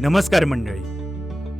नमस्कार मंडळी.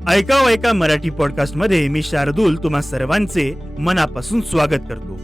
ऐका ऐका मराठी पॉडकास्टमध्ये मी शार्दूल तुम्हा सर्वांचे मनापासून स्वागत करतो.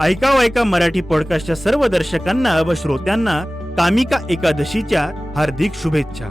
ऐका ऐका मराठी पॉडकास्टच्या सर्व दर्शकांना व श्रोत्यांना कामिका एकादशीच्या हार्दिक शुभेच्छा.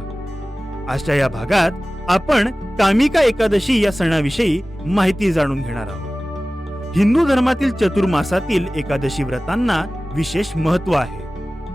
आजच्या या भागात आपण कामिका एकादशी या सणाविषयी माहिती जाणून घेणार आहोत. हिंदू धर्मातील चतुर्मासातील एकादशी व्रतांना विशेष महत्त्व आहे.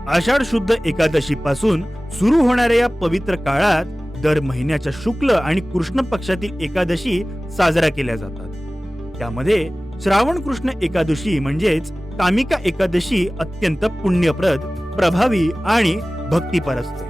आषाढ शुद्ध एकादशी पासून सुरू होणाऱ्या या पवित्र काळात दर महिन्याच्या शुक्ल आणि कृष्ण पक्षातील एकादशी साजऱ्या केल्या जातात. त्यामध्ये श्रावण कृष्ण एकादशी म्हणजेच कामिका एकादशी अत्यंत पुण्यप्रद प्रभावी आणि भक्तीपर असते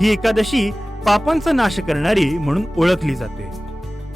ही एकादशी पापांचा नाश करणारी म्हणून ओळखली जाते.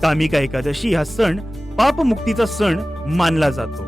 कामिका एकादशी हा सण पापमुक्तीचा सण मानला जातो.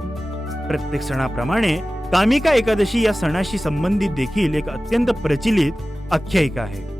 प्रत्येक सणाप्रमाणे कामिका एकादशी या सणाशी संबंधित देखील एक अत्यंत प्रचलित आख्यायिका आहे.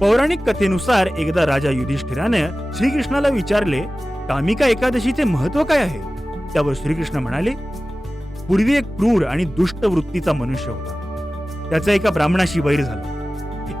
पौराणिक कथेनुसार एकदा राजा युधिष्ठिराने श्रीकृष्णाला विचारले कामिका एकादशीचे महत्त्व काय आहे? त्यावर श्रीकृष्ण म्हणाले पूर्वी एक क्रूर आणि दुष्ट वृत्तीचा मनुष्य होता. त्याचा एका ब्राह्मणाशी वैर झाला.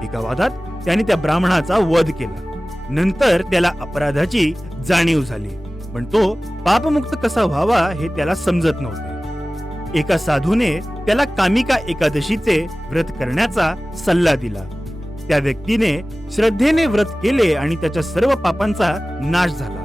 एका वादात त्याने त्या ब्राह्मणाचा वध केला. नंतर त्याला अपराधाची जाणीव झाली. पण तो पापमुक्त कसा व्हावा हे त्याला समजत नव्हते. एका साधूने त्याला कामिका एकादशीचे व्रत करण्याचा सल्ला दिला. त्या व्यक्तीने श्रद्धेने व्रत केले आणि त्याच्या सर्व पापांचा नाश झाला.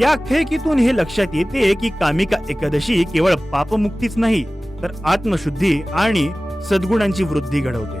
या आख्यायिकेतून हे लक्षात येते की कामिका एकादशी केवळ पापमुक्तीच नाही तर आत्मशुद्धी आणि सद्गुणांची वृद्धी घडवते.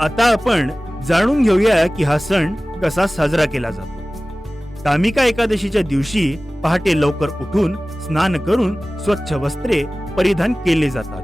आता आपण जाणून घेऊया की हा सण कसा साजरा केला जातो. कामिका एकादशीच्या दिवशी पहाटे लवकर उठून स्नान करून स्वच्छ वस्त्रे परिधान केले जातात.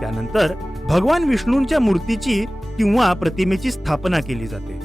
त्यानंतर भगवान विष्णूंच्या मूर्तीची किंवा प्रतिमेची स्थापना केली जाते.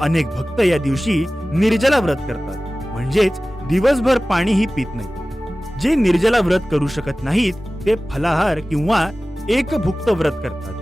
अनेक भक्त या दिवशी निर्जला व्रत करतात. म्हणजेच दिवसभर पाणीही पित नाही जे निर्जला व्रत करू शकत नाहीत ते फलाहार किंवा एक भुक्त व्रत करतात.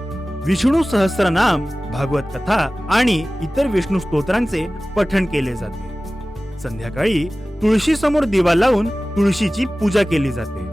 विष्णू सहस्रनाम भागवत कथा आणि इतर विष्णू स्तोत्रांचे पठण केले जाते. संध्याकाळी तुळशी समोर दिवा लावून तुळशीची पूजा केली जाते.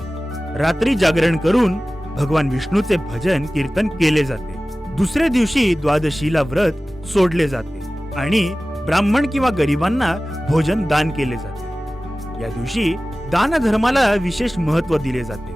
रात्री जागरण करून भगवान विष्णूचे भजन कीर्तन केले जाते. दुसऱ्या दिवशी द्वादशीला व्रत सोडले जाते आणि ब्राह्मण किंवा गरिबांना भोजन दान केले जाते. या दिवशी दान धर्माला विशेष महत्त्व दिले जाते.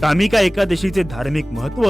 कामिका एकादशीचे धार्मिक महत्त्व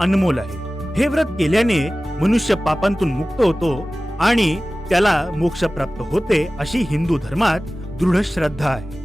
अनमोल आहे. हे व्रत केल्याने मनुष्य पापांतून मुक्त होतो आणि त्याला मोक्ष प्राप्त होते अशी हिंदू धर्मात दृढ श्रद्धा आहे.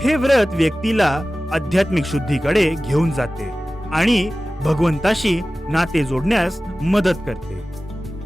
हे व्रत व्यक्तीला आध्यात्मिक शुद्धीकडे घेऊन जाते आणि भगवंताशी नाते जोडण्यास मदत करते.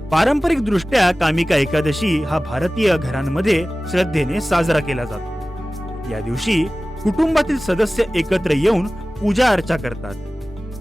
पारंपरिक दृष्ट्या कामिका एकादशी हा भारतीय घरांमध्ये श्रद्धेने साजरा केला जातो. या दिवशी कुटुंबातील सदस्य एकत्र येऊन पूजा अर्चा करतात.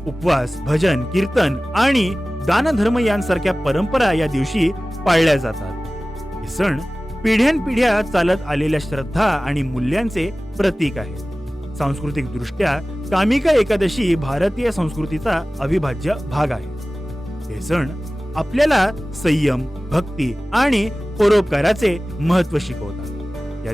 उपवास भजन कीर्तन आणि दानधर्म यांसारख्या परंपरा या दिवशी पाळल्या जातात. हे सण पिढ्यानपिढ्या चालत आलेल्या श्रद्धा आणि मूल्यांचे प्रतीक आहे सांस्कृतिक दृष्ट्या कामिका एकादशी भारतीय संस्कृतीचा अविभाज्य भाग आहे. हे सण आपल्याला संयम भक्ती आणि परोपकाराचे महत्त्व शिकवतात. या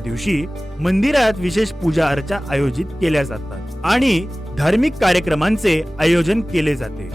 दिवशी मंदिरात विशेष पूजा अर्चा आयोजित केल्या जातात आणि धार्मिक कार्यक्रमांचे आयोजन केले जाते.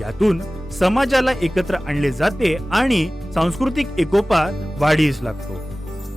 यातून समाजाला एकत्र आणले जाते आणि सांस्कृतिक एकोपा वाढीस लागतो.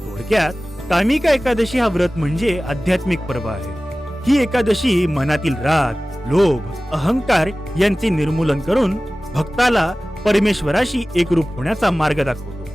थोडक्यात कामिका एकादशी हा व्रत म्हणजे आध्यात्मिक पर्व आहे. ही एकादशी मनातील राग लोभ अहंकार यांचे निर्मूलन करून भक्ताला परमेश्वराशी एकरूप होण्याचा मार्ग दाखवतो.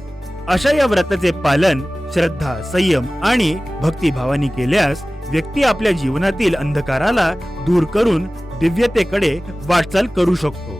अशा या व्रताचे पालन श्रद्धा संयम आणि भक्तिभावानी केल्यास व्यक्ती आपल्या जीवनातील अंधकाराला दूर करून दिव्यतेकडे वाटचाल करू शकतो.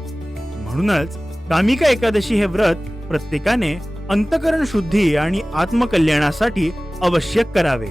म्हणूनच कामिका एकादशी हे व्रत प्रत्येकाने अंतकरण शुद्धी आणि आत्मकल्याणासाठी आवश्यक करावे.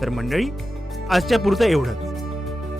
तर मंडळी आजच्या पुरतं एवढंच.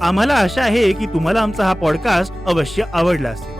आम्हाला आशा आहे की तुम्हाला आमचा हा पॉडकास्ट अवश्य आवडला असेल.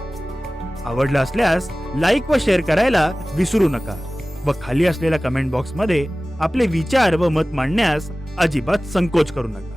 आवडला असल्यास लाईक व शेअर करायला विसरू नका व खाली असलेल्या कमेंट बॉक्समध्ये आपले विचार व मत मांडण्यास अजिबात संकोच करू नका.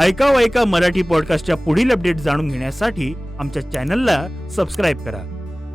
ऐका ऐका मराठी पॉडकास्टच्या पुढील अपडेट जाणून घेण्यासाठी आमच्या चॅनलला सबस्क्राईब करा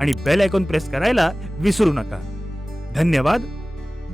आणि बेल आयकॉन प्रेस करायला विसरू नका. धन्यवाद.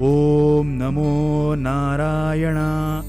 ओम नमो नारायणा.